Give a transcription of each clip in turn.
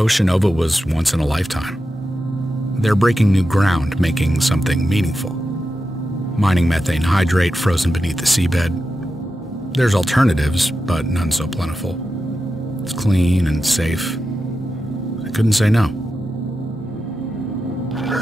Oceanova was once in a lifetime. They're breaking new ground, making something meaningful. Mining methane hydrate frozen beneath the seabed. There's alternatives, but none so plentiful. It's clean and safe. I couldn't say no.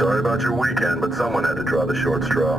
Sorry about your weekend, but someone had to draw the short straw.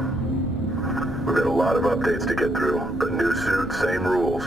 We've got a lot of updates to get through, but new suit, same rules.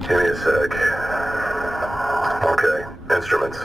Give me a sec. Instruments.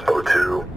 O2.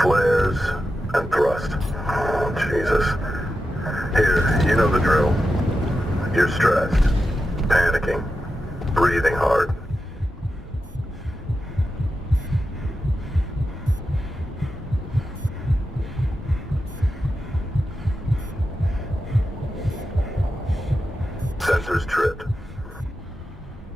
Flares and thrust. Oh, Jesus. Here, you know the drill. You're stressed, panicking, breathing hard.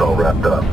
This all wrapped up.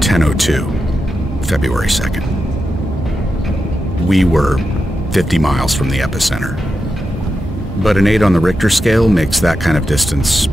Ten oh two, February 2nd. We were 50 miles from the epicenter. But an 8 on the Richter scale makes that kind of distance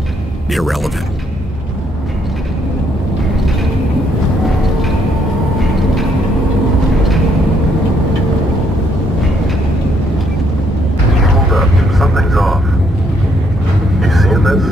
irrelevant. Hold up. Something's off. You seeing this?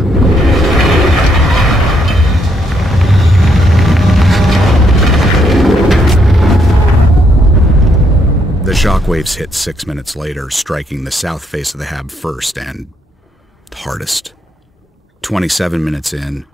The shockwaves hit six minutes later, striking the south face of the hab first and hardest. 27 minutes in,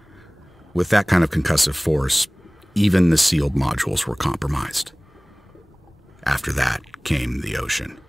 with that kind of concussive force, even the sealed modules were compromised. After that came the ocean.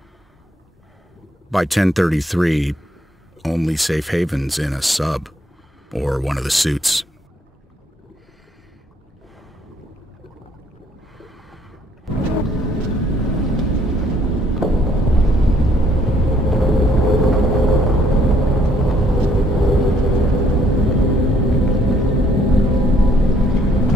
By 1033, only safe havens in a sub or one of the suits.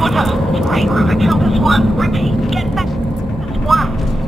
Water! Right over this 1. Repeat, get back 1.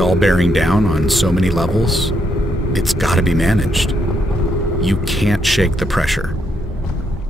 All bearing down on so many levels, it's got to be managed. You can't shake the pressure.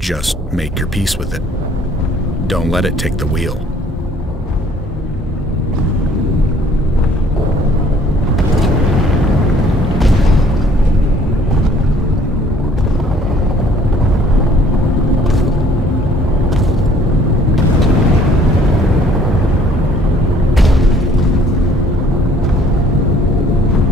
Just make your peace with it. Don't let it take the wheel.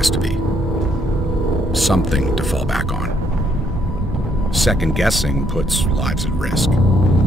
Has to be. Something to fall back on. Second guessing puts lives at risk,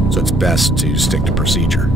so it's best to stick to procedure,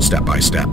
step by step.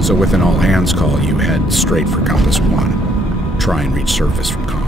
So with an all hands call, you head straight for Compass 1. Try and reach surface from comms.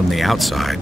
From the outside,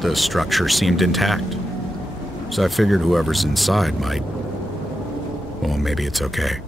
the structure seemed intact. So I figured whoever's inside might. Well, maybe it's okay.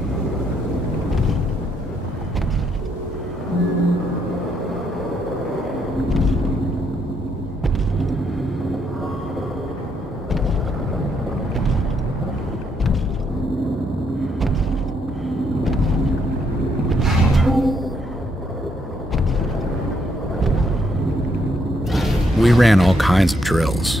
We ran all kinds of drills.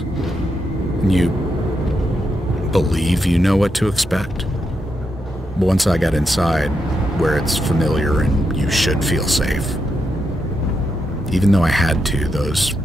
And you believe you know what to expect. Once I got inside, where it's familiar and you should feel safe, even though I had to, those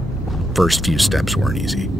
first few steps weren't easy.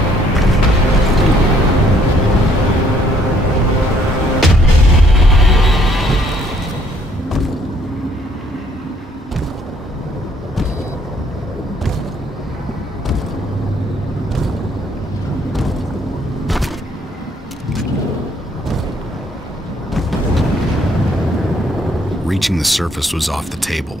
Surface was off the table,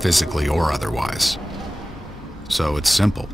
physically or otherwise. So it's simple.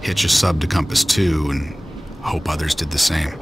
Hitch a sub to Compass 2 and hope others did the same.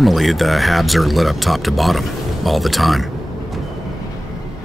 Normally, the habs are lit up top to bottom, all the time.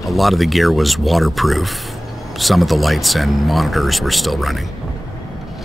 A lot of the gear was waterproof. Some of the lights and monitors were still running.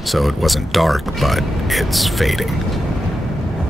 So it wasn't dark, but it's fading.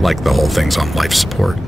Like the whole thing's on life support.